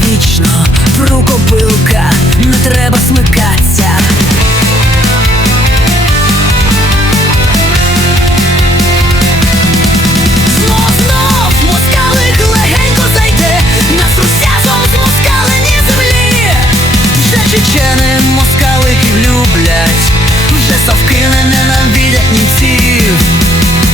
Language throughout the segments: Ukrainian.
вічно, прукопилка, не треба смикатися.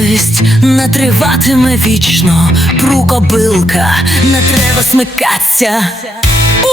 Ненависть не триватиме вічно, прукобилка, не треба смикатися.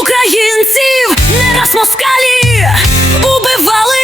Українців не раз москалі убивали,